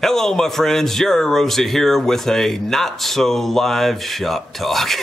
Hello, my friends. Jerry Rosa here with a not so live shop talk.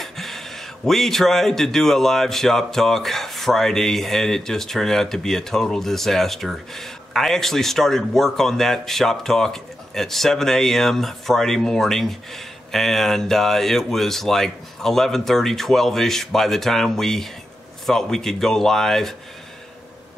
We tried to do a live shop talk Friday and it just turned out to be a total disaster. I actually started work on that shop talk at 7 a.m. Friday morning and uh, it was like 11:30, 12ish by the time we thought we could go live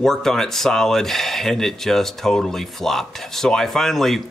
worked on it solid and it just totally flopped. So I finally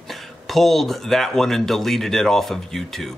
pulled that one and deleted it off of YouTube.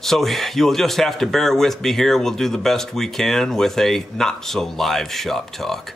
So you'll just have to bear with me here. We'll do the best we can with a not so live shop talk.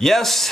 Yes,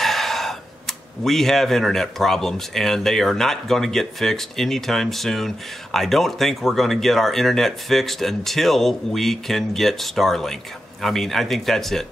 we have internet problems and they are not going to get fixed anytime soon. I don't think we're going to get our internet fixed until we can get Starlink. I mean, I think that's it.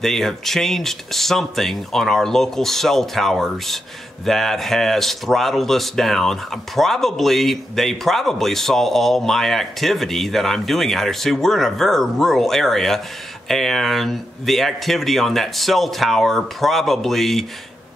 They have changed something on our local cell towers that has throttled us down. Probably, they probably saw all my activity that I'm doing out here. See, we're in a very rural area, and the activity on that cell tower probably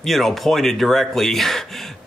you know, pointed directly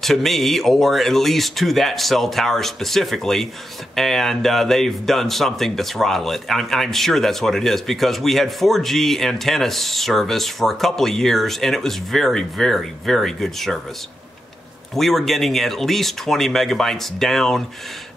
to me or at least to that cell tower specifically, and uh, they've done something to throttle it. I'm, I'm, sure that's what it is because we had 4G antenna service for a couple of years and it was very, very, very good service. We were getting at least 20 megabytes down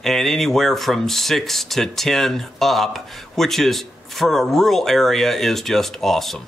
and anywhere from 6 to 10 up, which is for a rural area is just awesome.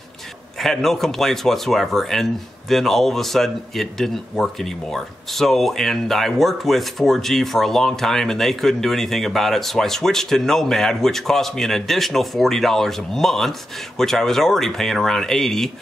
Had no complaints whatsoever and then all of a sudden it didn't work anymore. So, and I worked with 4G for a long time and they couldn't do anything about it. So I switched to Nomad, which cost me an additional $40 a month, which I was already paying around 80.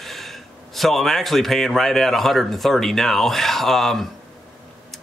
So I'm actually paying right at 130 now. Um,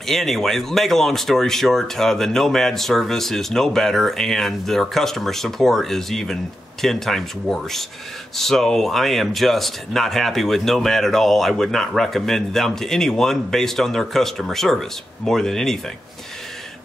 anyway, make a long story short, uh, the Nomad service is no better and their customer support is even 10 times worse. So I am just not happy with Nomad at all. I would not recommend them to anyone based on their customer service more than anything.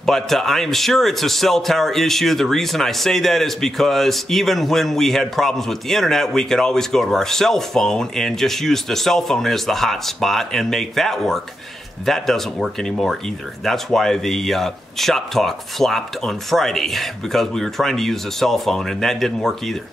But uh, I am sure it's a cell tower issue. The reason I say that is because even when we had problems with the internet, we could always go to our cell phone and just use the cell phone as the hotspot and make that work. That doesn't work anymore either. That's why the uh, shop talk flopped on Friday because we were trying to use a cell phone and that didn't work either.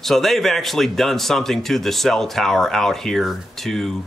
So they've actually done something to the cell tower out here to,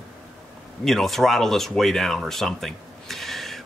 you know, throttle us way down or something.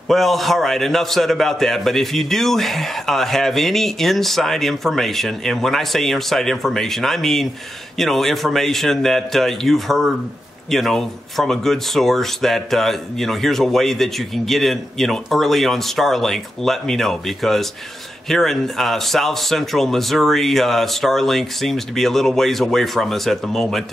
Well, all right, enough said about that. But if you do uh, have any inside information, and when I say inside information, I mean, you know, information that uh, you've heard you know, from a good source that, uh, you know, here's a way that you can get in, you know, early on Starlink, let me know because here in uh, south central Missouri, uh, Starlink seems to be a little ways away from us at the moment.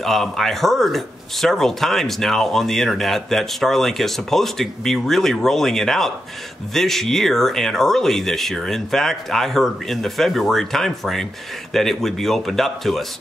Um, I heard several times now on the internet that Starlink is supposed to be really rolling it out this year and early this year. In fact, I heard in the February timeframe that it would be opened up to us.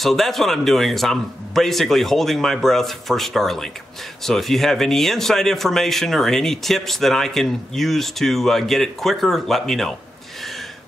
So that's what I'm doing is I'm basically holding my breath for Starlink. So if you have any inside information or any tips that I can use to uh, get it quicker, let me know.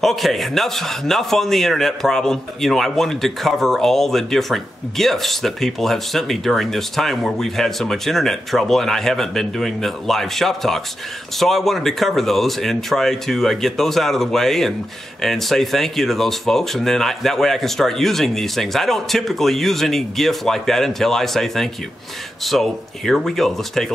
Okay, enough enough on the internet problem. You know, I wanted to cover all the different gifts that people have sent me during this time where we've had so much internet trouble and I haven't been doing the live shop talks. So I wanted to cover those and try to uh, get those out of the way and and say thank you to those folks and then I, that way I can start using these things. I don't typically use any gift like that until I say thank you. So here we go. Let's take a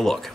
look.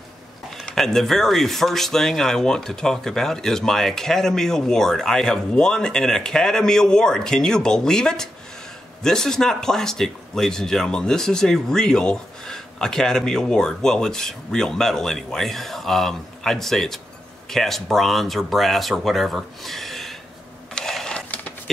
And the very first thing I want to talk about is my Academy Award. I have won an Academy Award. Can you believe it? This is not plastic, ladies and gentlemen. This is a real Academy Award. Well, it's real metal anyway. Um, I'd say it's cast bronze or brass or whatever.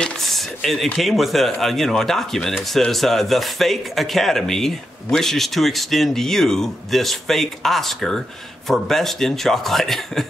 It's it, came with a, a, you know a document. It says uh, the fake Academy wishes to extend to you this fake Oscar for best in chocolate.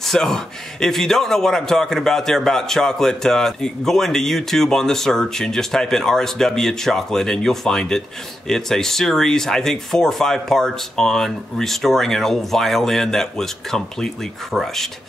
So if you don't know what I'm talking about there about chocolate, uh, go into YouTube on the search and just type in RSW chocolate and you'll find it. It's a series, I think four or five parts on restoring an old violin that was completely crushed.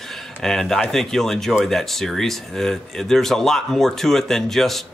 And I think you'll enjoy that series. Uh, there's a lot more to it than just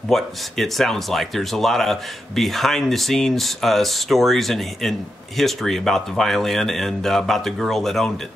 what it sounds like. There's a lot of behind the scenes uh, stories and, and, history about the violin and uh, about the girl that owned it.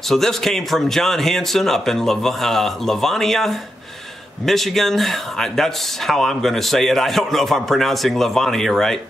So this came from John Hanson up in Lav uh, Lavania, Michigan. I, that's how I'm going to say it. I don't know if I'm pronouncing Lavania right.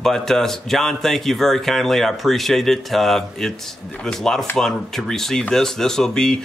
But uh, John, thank you very kindly. I appreciate it. Uh, it was a lot of fun to receive this. This will be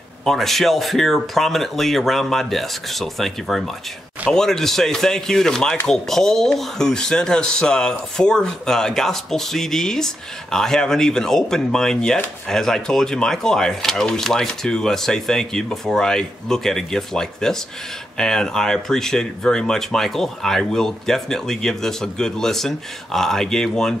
on a shelf here prominently around my desk. So thank you very much. I wanted to say thank you to Michael Pohl, who sent us uh, four uh, gospel CDs. I haven't even opened mine yet. As I told you, Michael, I, I always like to uh, say thank you before I look at a gift like this. And I appreciate it very much, Michael. I will definitely give this a good listen. Uh, I gave one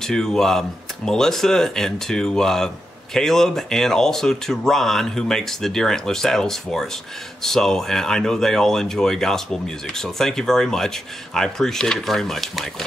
to um, Melissa and to uh, Caleb, and also to Ron, who makes the deer antler saddles for us. So I know they all enjoy gospel music. So thank you very much. I appreciate it very much, Michael.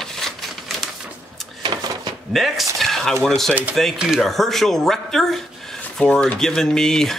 Next, I want to say thank you to Herschel Rector for giving me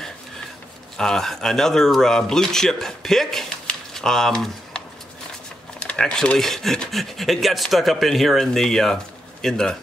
uh, another uh, blue chip pick. Um, actually, it got stuck up in here in the uh, in the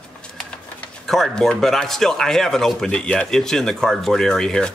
cardboard, but I still, I haven't opened it yet. It's in the cardboard area here.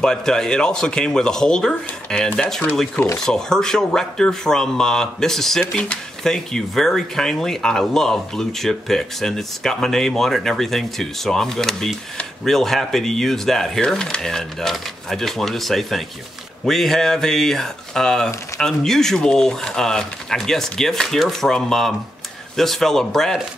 But uh, it also came with a holder, and that's really cool. So Herschel Rector from uh, Mississippi, thank you very kindly. I love blue chip picks, and it's got my name on it and everything too. So I'm going to be real happy to use that here, and uh, I just wanted to say thank you. We have a uh, unusual, uh, I guess, gift here from um, this fellow Brad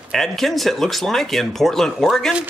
Adkins, it looks like, in Portland, Oregon.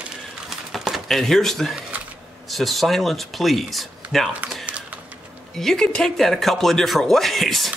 And here's the, it says silence please. Now, you can take that a couple of different ways.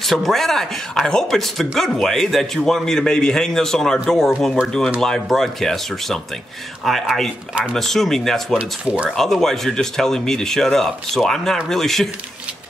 so Brad, I, I hope it's the good way that you want me to maybe hang this on our door when we're doing live broadcasts or something. I, I, I'm assuming that's what it's for. Otherwise, you're just telling me to shut up. So I'm not really sure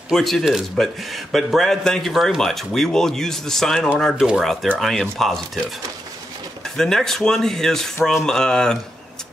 which it is. But, but Brad, thank you very much. We will use the sign on our door out there. I am positive. The next one is from uh,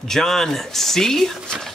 John C.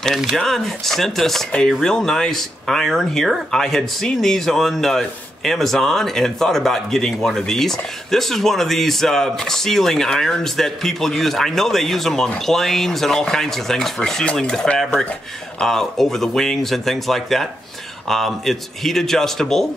And John sent us a real nice iron here. I had seen these on uh, Amazon and thought about getting one of these. This is one of these uh, sealing irons that people use. I know they use them on planes and all kinds of things for sealing the fabric uh, over the wings and things like that. Um, it's heat adjustable.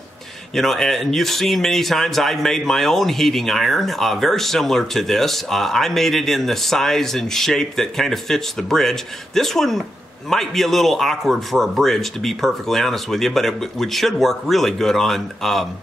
You know, and you've seen many times I made my own heating iron, uh, very similar to this. Uh, I made it in the size and shape that kind of fits the bridge. This one might be a little awkward for a bridge, to be perfectly honest with you, but it, should work really good on um,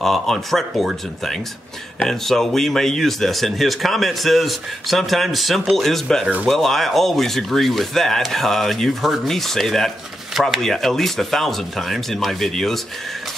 uh, on fretboards and things. And so we may use this. And his comment says, sometimes simple is better. Well, I always agree with that. Uh, you've heard me say that probably at least a thousand times in my videos.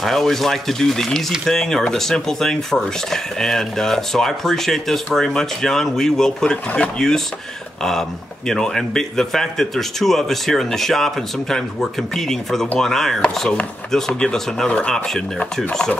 I always like to do the easy thing or the simple thing first. And uh, so I appreciate this very much, John. We will put it to good use. Um, you know, and be, the fact that there's two of us here in the shop and sometimes we're competing for the one iron, so this will give us another option there too. So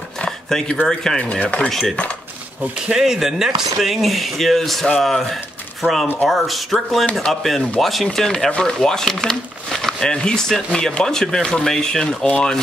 thank you very kindly. I appreciate it. Okay, the next thing is uh, from R. Strickland up in Washington, Everett, Washington and he sent me a bunch of information on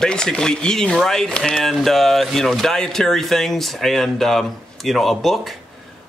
basically eating right and uh, you know dietary things and um, you know a book.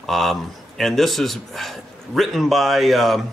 Um, and this is written by um,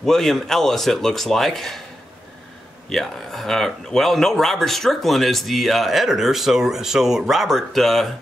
William Ellis it looks like. Yeah uh, well no Robert Strickland is the uh, editor so so Robert uh,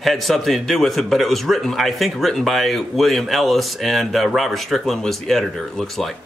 had something to do with it but it was written I think written by William Ellis and uh, Robert Strickland was the editor it looks like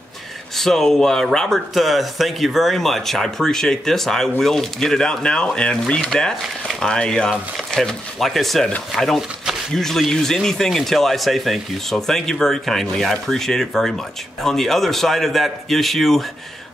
so, uh, Robert, uh, thank you very much. I appreciate this. I will get it out now and read that. I uh, have, like I said, I don't usually use anything until I say thank you. So, thank you very kindly. I appreciate it very much. On the other side of that issue,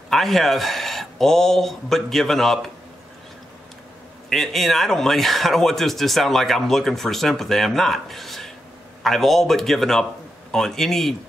I have all but given up. And, and I don't mind, I don't want this to sound like I'm looking for sympathy. I'm not. I've all but given up on any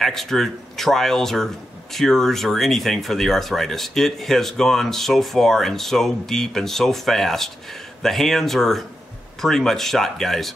extra trials or cures or anything for the arthritis. It has gone so far and so deep and so fast. The hands are pretty much shot, guys.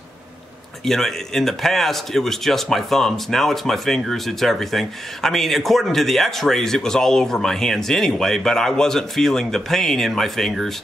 You know, in the past, it was just my thumbs. Now it's my fingers, it's everything. I mean, according to the x rays, it was all over my hands anyway, but I wasn't feeling the pain in my fingers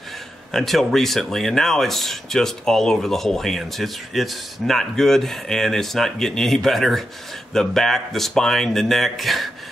until recently, and now it's just all over the whole hands. It's it's not good, and it's not getting any better. The back, the spine, the neck.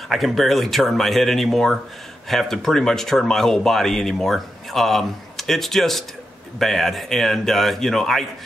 I can barely turn my head anymore. Have to pretty much turn my whole body anymore. Um, it's just bad, and uh, you know I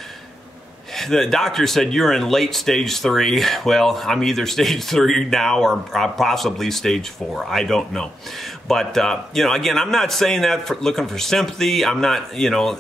the doctor said you're in late stage three. Well, I'm either stage three now or possibly stage four. I don't know. But, uh, you know, again, I'm not saying that for looking for sympathy. I'm not, you know,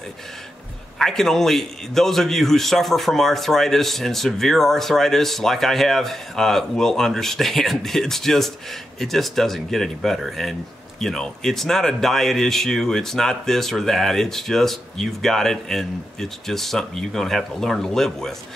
I can only, those of you who suffer from arthritis and severe arthritis like I have uh, will understand. It's just, it just doesn't get any better. And you know, it's not a diet issue. It's not this or that. It's just you've got it, and it's just something you're going to have to learn to live with.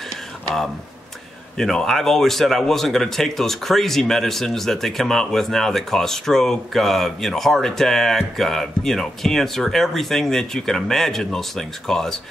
Um, you know, I've always said I wasn't going to take those crazy medicines that they come out with now that cause stroke, uh, you know, heart attack, uh, you know, cancer, everything that you can imagine those things cause.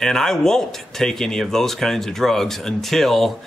And I won't take any of those kinds of drugs until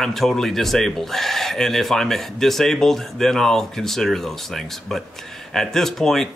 I'm totally disabled. And if I'm disabled, then I'll consider those things. But at this point,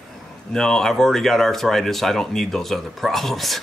no, I've already got arthritis. I don't need those other problems.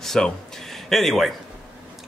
so, anyway,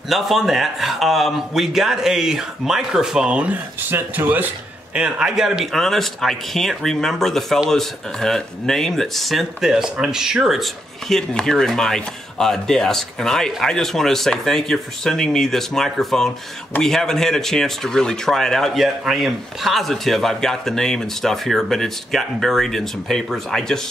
enough on that. Um, we got a microphone sent to us. And I got to be honest, I can't remember the fellow's uh, name that sent this. I'm sure it's hidden here in my uh, desk. And I, I just want to say thank you for sending me this microphone. We haven't had a chance to really try it out yet. I am positive I've got the name and stuff here, but it's gotten buried in some papers. I just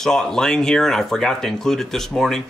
saw it laying here and I forgot to include it this morning.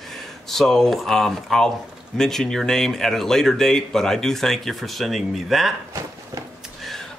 So um, I'll mention your name at a later date, but I do thank you for sending me that.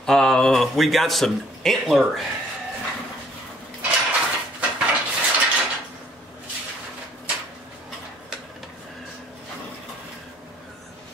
Uh, we got some antler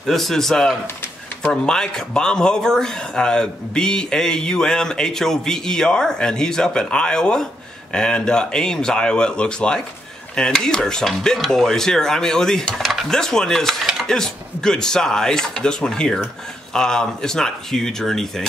This is uh, from Mike Baumhover, uh, B A U M H O V E R, and he's up in Iowa, and uh, Ames, Iowa, it looks like. And these are some big boys here. I mean, well, the, this one is is good size. This one here, um, it's not huge or anything,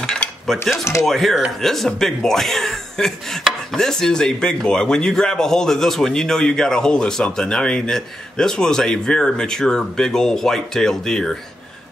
but this boy here, this is a big boy. this is a big boy. When you grab a hold of this one, you know you got a hold of something. I mean, it, this was a very mature, big old white-tailed deer.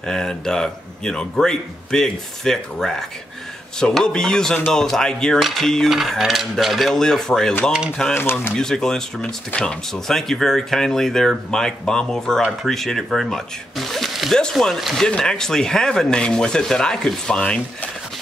And, uh, you know, great, big, thick rack. So we'll be using those, I guarantee you, and uh, they'll live for a long time on musical instruments to come. So thank you very kindly there, Mike Baumhover. I appreciate it very much. This one didn't actually have a name with it that I could find,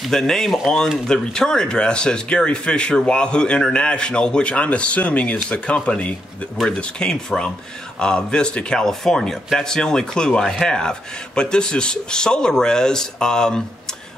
the name on the return address says Gary Fisher Wahoo International, which I'm assuming is the company where this came from, uh, Vista, California. That's the only clue I have. But this is Solarez um,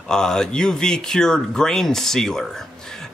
uh, UV cured grain sealer.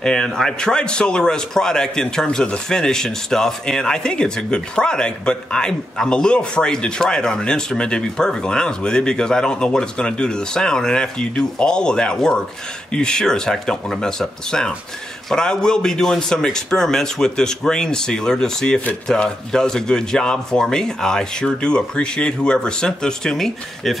And I've tried Solarez product in terms of the finish and stuff, and I think it's a good product, but I'm, I'm a little afraid to try it on an instrument, to be perfectly honest with you, because I don't know what it's going to do to the sound. And after you do all of that work, you sure as heck don't want to mess up the sound. But I will be doing some experiments with this grain sealer to see if it uh, does a good job for me. I sure do appreciate whoever sent this to me. If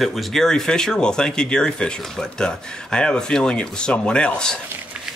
it was Gary Fisher, well, thank you, Gary Fisher. But uh, I have a feeling it was someone else.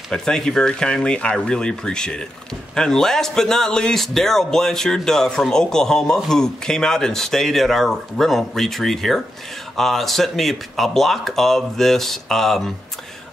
But thank you very kindly. I really appreciate it. And last but not least, Daryl Blanchard uh, from Oklahoma, who came out and stayed at our rental retreat here, uh, sent me a, a, block of this. Um,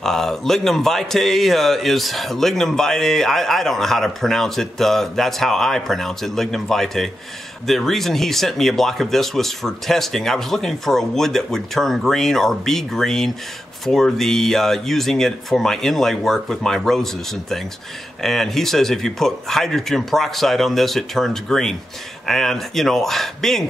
uh, lignum vitae uh, is lignum vitae. I, I, don't know how to pronounce it. Uh, that's how I pronounce it, lignum vitae. The reason he sent me a block of this was for testing. I was looking for a wood that would turn green or be green for the uh, using it for my inlay work with my roses and things. And he says if you put hydrogen peroxide on this, it turns green. And you know, being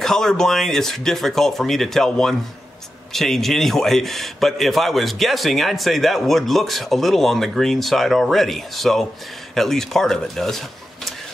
colorblind, it's difficult for me to tell one change anyway. But if I was guessing, I'd say that wood looks a little on the green side already. So at least part of it does.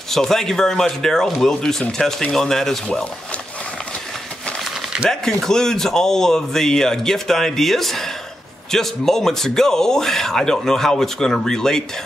So thank you very much, Daryl. We'll do some testing on that as well. That concludes all of the uh, gift ideas just moments ago, I don't know how it's going to relate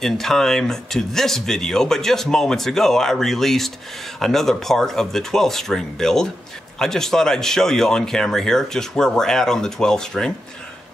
in time to this video, but just moments ago I released another part of the 12 string build. I just thought I'd show you on camera here just where we're at on the 12 string.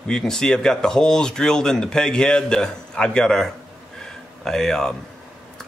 You can see I've got the holes drilled in the peg head. The, I've got a, a um,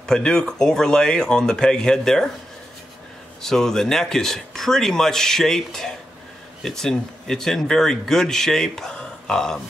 Padauk overlay on the peg head there. So the neck is pretty much shaped. It's in, it's in very good shape. Um,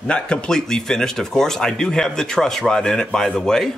not completely finished, of course. I do have the truss rod in it, by the way.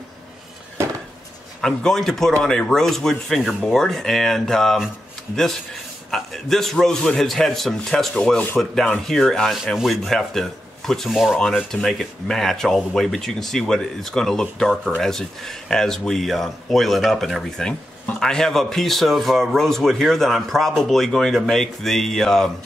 I'm going to put on a rosewood fingerboard, and um, this uh, this rosewood has had some test oil put down here, uh, and we'd have to put some more on it to make it match all the way. But you can see what it's going to look darker as it as we uh, oil it up and everything. I have a piece of uh, rosewood here that I'm probably going to make the um,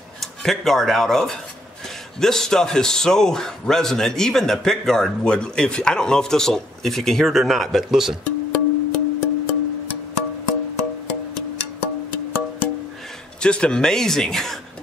pick guard out of. This stuff is so resonant, even the pick guard would, if I don't know if this will, if you can hear it or not, but listen. Just amazing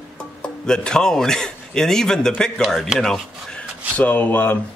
the tone and even the pick guard, you know. So, um,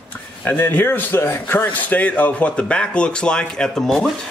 and then here's the current state of what the back looks like at the moment.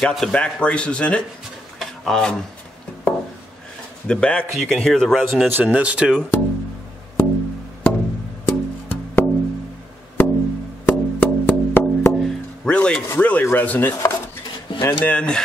Got the back braces in it. Um, the back, you can hear the resonance in this too. really, really resonant. And then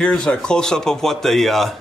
here's a close-up of what the uh,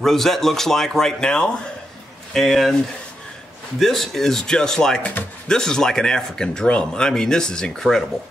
rosette looks like right now. And this is just like, this is like an African drum. I mean, this is incredible.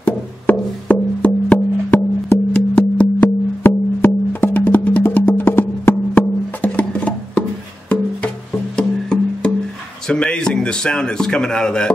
It's amazing the sound that's coming out of that.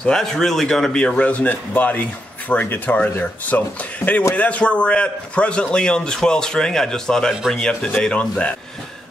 So that's really going to be a resonant body for a guitar there. So anyway, that's where we're at presently on the 12 string. I just thought I'd bring you up to date on that.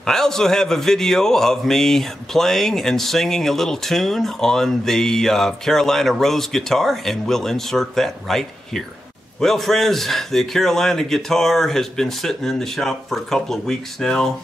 I also have a video of me playing and singing a little tune on the uh, Carolina Rose guitar and we'll insert that right here. Well friends, the Carolina guitar has been sitting in the shop for a couple of weeks now.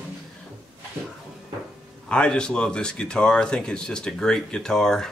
I just love this guitar. I think it's just a great guitar.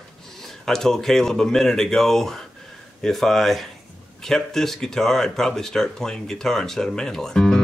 I told Caleb a minute ago if I kept this guitar, I'd probably start playing guitar instead of mandolin.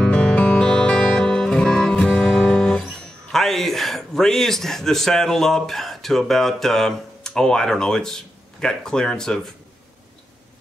I raised the saddle up to about, uh, oh, I don't know, it's got clearance of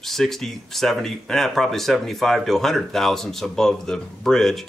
60, 70, eh, probably 75 to 100 thousandths above the bridge.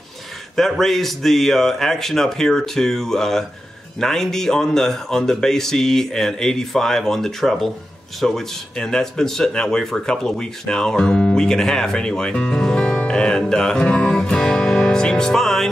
That raised the uh, action up here to uh, 90 on the on the bass E and 85 on the treble. So it's and that's been sitting that way for a couple of weeks now, or a week and a half anyway, and uh, seems fine.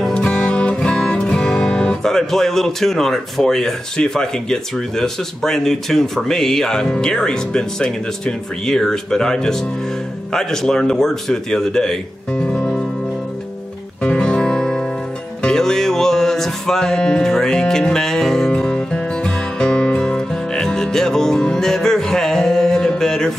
Thought I'd play a little tune on it for you, see if I can get through this. This is a brand new tune for me. Uh, Gary's been singing this tune for years, but I just I just learned the words to it the other day. Billy was a fighting,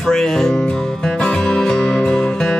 friend.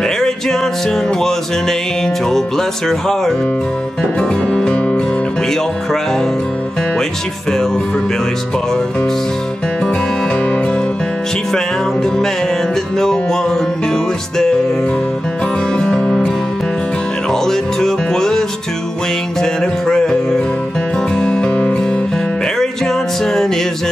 Mary Johnson was an angel, bless her heart. And we all cried when she fell for Billy Sparks. She found a man that no one knew was there.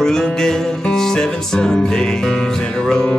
Proved it seven Sundays in a row.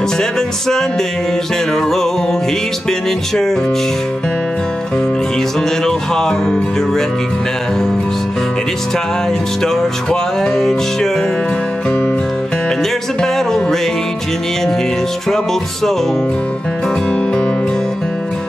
And seven Sundays in a row, he's been in church. And he's a little hard to recognize. And his tie and starched white shirt. And there's a battle raging in his troubled soul.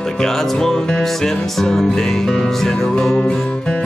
But God's won seven Sundays in a row.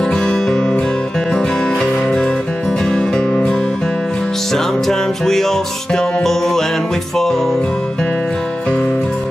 We all stumble and we fall.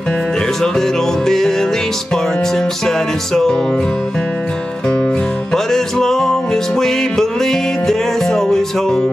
There's a little Billy Sparks inside his soul. But as long as we believe, there's always hope.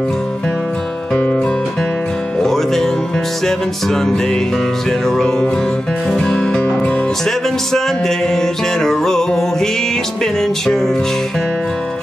More than seven Sundays in a row. Seven Sundays in a row he's been in church.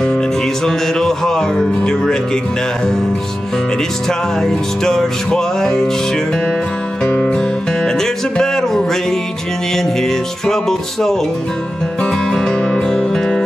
And he's a little hard to recognize. And his tie and starch white shirt. And there's a battle raging in his troubled soul.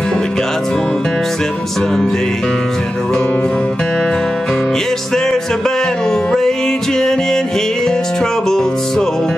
But God's won seven Sundays in a row. Yes, there's a battle raging in his troubled soul.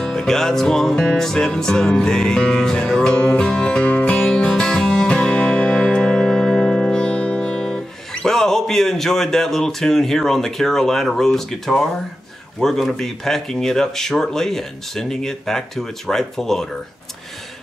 But God's won seven Sundays enjoyed that little tune here on the Carolina Rose guitar. We're going to be packing it up shortly and sending it back to its rightful owner.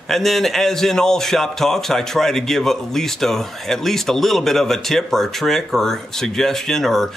And then, as in all shop talks, I try to give at least a at least a little bit of a tip or a trick or suggestion or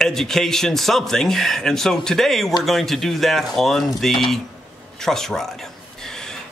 education, something. And so today we're going to do that on the truss rod.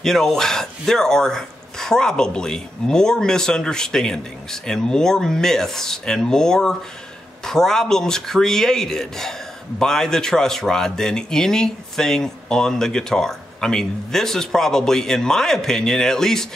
You know, there are probably more misunderstandings and more myths and more problems created by the truss rod than anything on the guitar. I mean, this is probably, in my opinion, at least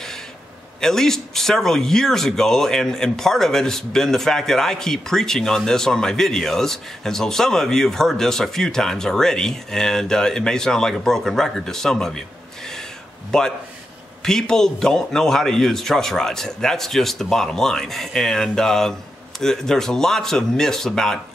at least several years ago, and, and part of it has been the fact that I keep preaching on this on my videos. And so some of you have heard this a few times already, and uh, it may sound like a broken record to some of you. But people don't know how to use truss rods. That's just the bottom line. And uh, there's lots of myths about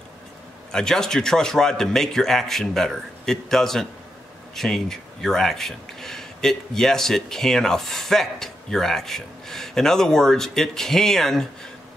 adjust your truss rod to make your action better. It doesn't change your action. It, yes, it can affect your action. In other words, it can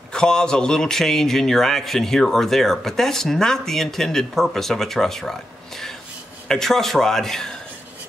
cause a little change in your action here or there, but that's not the intended purpose of a truss rod. A truss rod,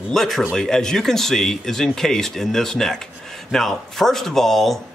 literally, as you can see, is encased in this neck. Now, first of all,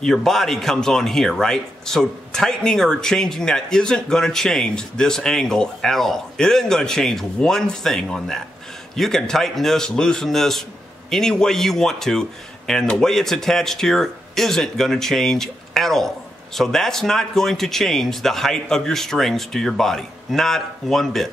your body comes on here, right? So tightening or changing that isn't going to change this angle at all. It isn't going to change one thing on that. You can tighten this, loosen this, any way you want to, and the way it's attached here isn't going to change at all. So that's not going to change the height of your strings to your body. Not one bit.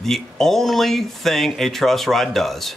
The only thing a truss rod does,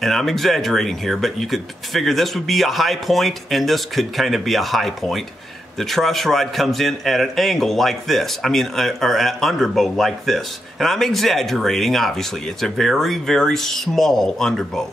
and I'm exaggerating here, but you could figure this would be a high point and this could kind of be a high point. The truss rod comes in at an angle like this. I mean, uh, or at underbow like this. And I'm exaggerating, obviously. It's a very, very small underbow.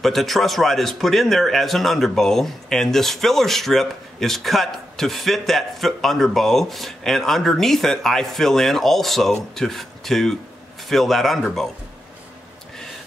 But the truss rod is put in there as an underbow, and this filler strip is cut to fit that underbow, and underneath it I fill in also to, to fill that underbow.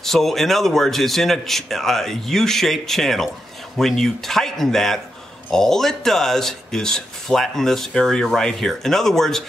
So in other words, it's in a a U-shaped channel. When you tighten that, all it does is flatten this area right here. In other words,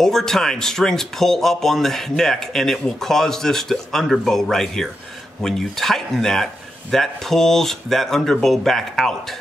over time, strings pull up on the neck and it will cause this to underbow right here. When you tighten that, that pulls that underbow back out.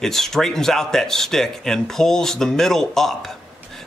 It straightens out that stick and pulls the middle up.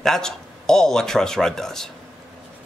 That's all a truss rod does.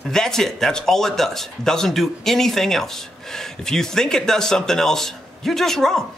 That's it. That's all it does. It doesn't do anything else. If you think it does something else, you're just wrong.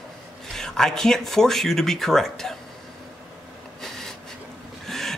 I can't force you to be correct.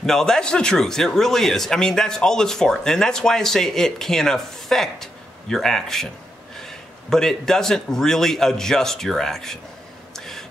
No, that's the truth. It really is. I mean, that's all it's for. And that's why I say it can affect your action but it doesn't really adjust your action.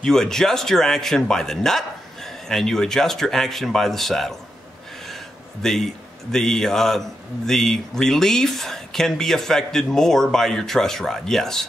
You adjust your action by the nut and you adjust your action by the saddle. The, the, uh, the relief can be affected more by your truss rod, yes.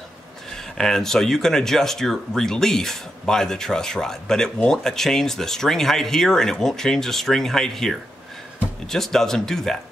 And so you can adjust your relief by the truss rod, but it won't change the string height here and it won't change the string height here. It just doesn't do that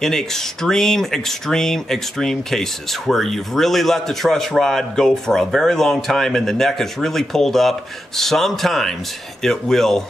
in extreme, extreme, extreme cases where you've really let the truss rod go for a very long time and the neck is really pulled up, sometimes it will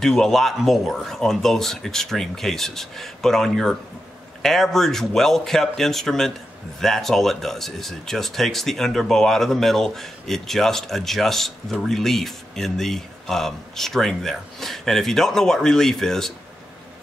do a lot more on those extreme cases. But on your average, well-kept instrument, that's all it does is it just takes the underbow out of the middle it just adjusts the relief in the um, string there and if you don't know what relief is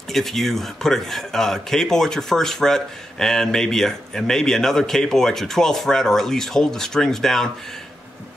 if you put a uh, capo at your first fret and maybe a and maybe another capo at your 12th fret or at least hold the strings down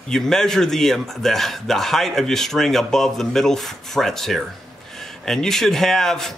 you measure the um, the the height of your string above the middle frets here and you should have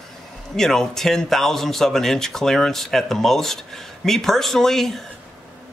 you know 10 thousandths of an inch clearance at the most me personally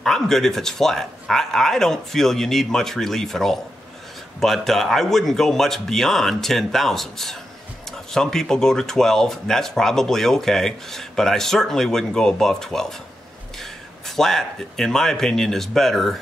I'm good if it's flat. I, I don't feel you need much relief at all. But uh, I wouldn't go much beyond 10 thousandths. Some people go to 12, and that's probably okay, but I certainly wouldn't go above 12. Flat, in my opinion, is better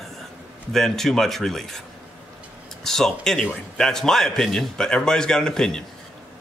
than too much relief. So, anyway, that's my opinion, but everybody's got an opinion.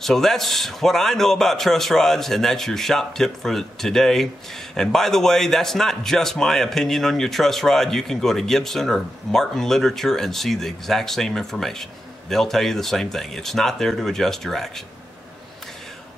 So that's what I know about truss rods, and that's your shop tip for today. And by the way, that's not just my opinion on your truss rod. You can go to Gibson or Martin Literature and see the exact same information. They'll tell you the same thing. It's not there to adjust your action.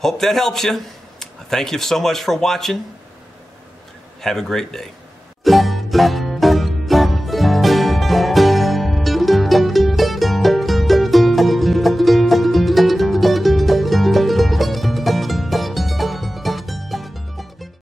Hope that helps you. Thank you so much for watching. Have a great day.